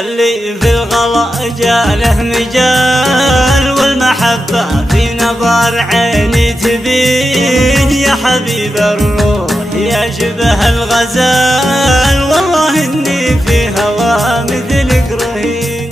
اللي في الغلا جاله مجال والمحبة في نظر عيني تبين. يا حبيب الروح يا شبه الغزال والله إني في هوا مثلك رهين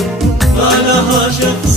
ما لها شخص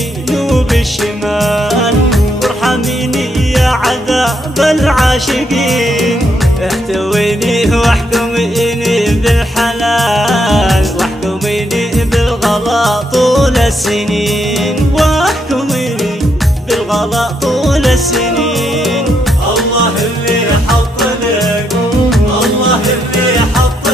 باليمين وبالشمال وارحميني يا عذاب العاشقين. احتويني واحكميني بالحلال. واحكميني بالغلا طول السنين. واحكميني بالغلا طول السنين.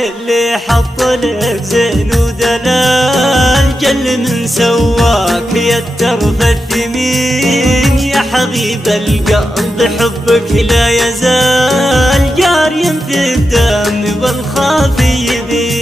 اللي حط لك زين ودلال. جل من سواك يا الترف الثمين. يا حبيب القلب حبك لا يزال. جاري في الدم والخافي يبين.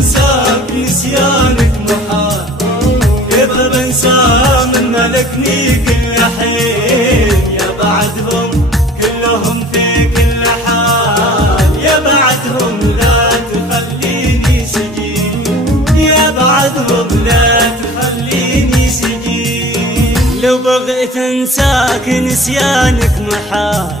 بعدهم لا تخليني سجين لو بغيت أنساك نسيانك محال.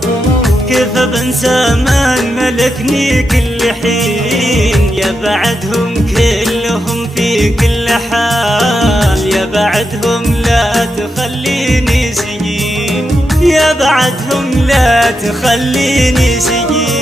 كيف بنسى من ملكني كل حين؟ يا بعدهم كلهم في كل حال. يا بعدهم لا تخليني سجين يا بعدهم لا تخليني سجين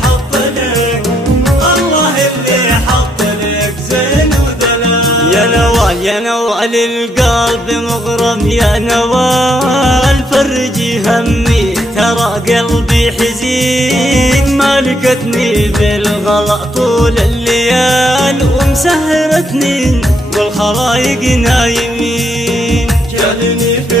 يا نوال القلب مغرم يا نوال فرجي همي ترى قلبي حزين مالكتني بالغلا طول الليال ومسهرتني والخلايق نايمين. جعلني في